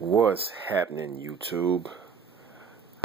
What's happening, YouTube?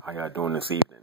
How y'all doing this evening?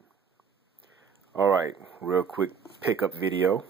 Alright, real quick pickup video.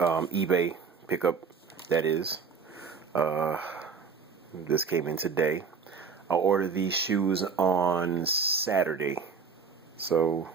Um, eBay pickup, that is. Uh, this came in today. I ordered these shoes on Saturday. So,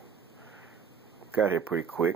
got here pretty quick.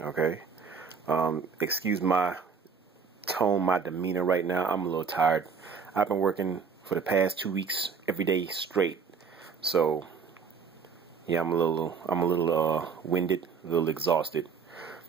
Okay. Um, excuse my tone, my demeanor right now. I'm a little tired. I've been working for the past two weeks every day straight. So yeah, I'm a little I'm a little uh, winded, a little exhausted.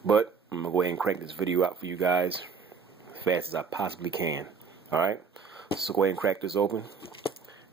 But I'm gonna go ahead and crank this video out for you guys as fast as I possibly can. Alright? So go ahead and crack this open.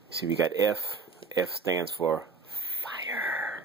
See we got F. F stands for fire.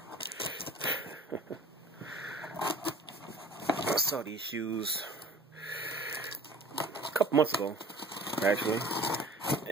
I saw these shoes a couple months ago, actually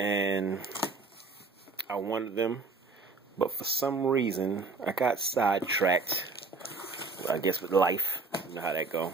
and I wanted them, but for some reason I got sidetracked. I guess with life, you know how that go.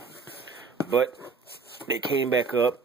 But they came back up.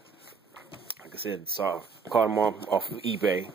Like I said, saw caught them off, off of eBay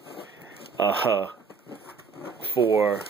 uh, for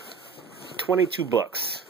22 bucks.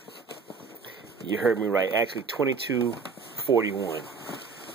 You heard me right. Actually, 22.41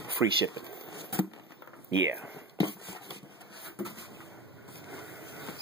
free shipping. Yeah.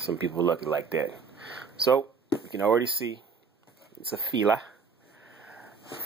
Some people lucky like that. So, you can already see it's a Fila.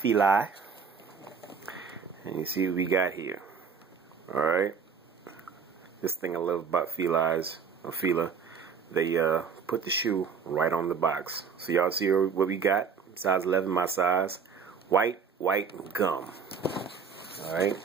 Fila. And you see what we got here. Alright. This thing I love about Fila's, or Fila, they uh, put the shoe right on the box. So y'all see what we got? Size 11, my size. White, white gum. Alright.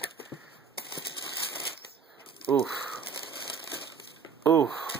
Oof. Oof.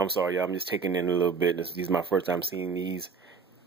I'm sorry, y'all. I'm just taking in a little bit. This, this is my first time seeing these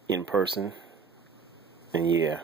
in person. And yeah,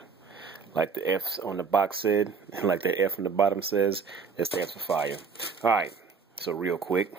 like the F on the box said, and like the F on the bottom says, that stands for fire. All right, so real quick.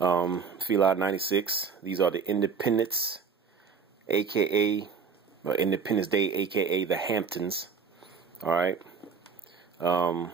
Um, Fila 96. These are the Independents, aka Independence Day, aka the Hamptons. All right. Um,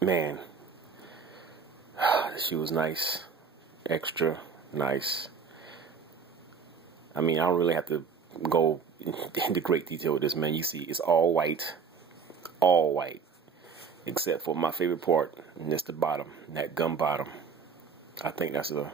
man, she was nice, extra nice. I mean, I don't really have to go into great detail with this, man. You see, it's all white, all white, except for my favorite part, and that's the bottom, that gum bottom. I think that's a,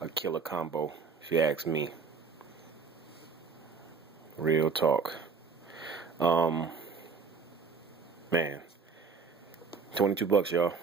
a killer combo, if you ask me. Real talk. Um, man 22 bucks y'all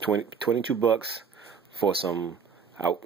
20, 22 bucks for some out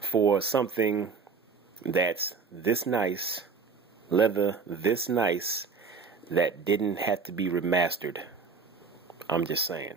for something that's this nice leather this nice that didn't have to be remastered. I'm just saying.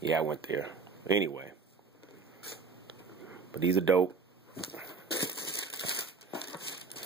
Yeah I went there. Anyway. But these are dope.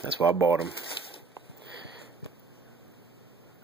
That's why I bought them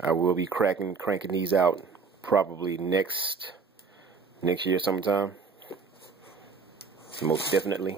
I will be cracking, cranking these out probably next next year sometime. Most definitely.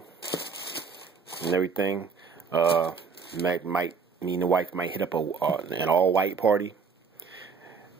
And everything. Uh, might, might me and the wife might hit up a uh, an all white party.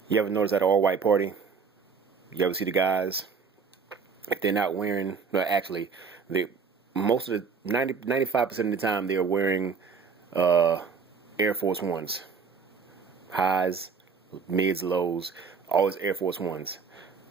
You ever notice that all white party? You ever see the guys? If they're not wearing, well, actually, they most of the 90 95 percent of the time they are wearing uh, Air Force Ones, highs, mids, lows, always Air Force Ones.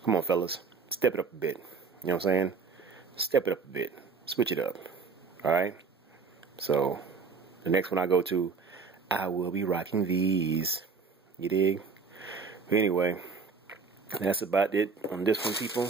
Come on, fellas. Step it up a bit. You know what I'm saying? Step it up a bit. Switch it up. Alright? So, the next one I go to, I will be rocking these. You dig? But anyway, that's about it on this one, people.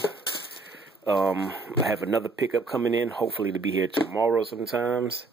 Um, I have another pickup coming in, hopefully to be here tomorrow sometimes.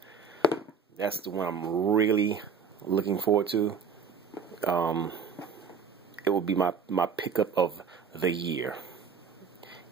That's the one I'm really looking forward to. Um, it will be my, my pickup of the year.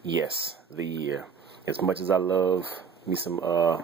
Yes, the year. As much as I love me some uh,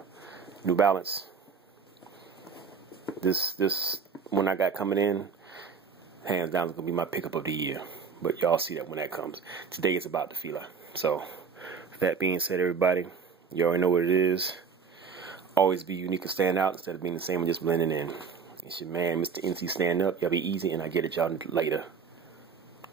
New Balance, this this one I got coming in, hands down, is gonna be my pickup of the year. But y'all see that when that comes. Today is about the Fila. So, that being said, everybody, you already know what it is. Always be unique and stand out instead of being the same and just blending in. It's your man, Mr. NC Stand Up. Y'all be easy, and I get it y'all later.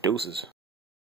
Deuces.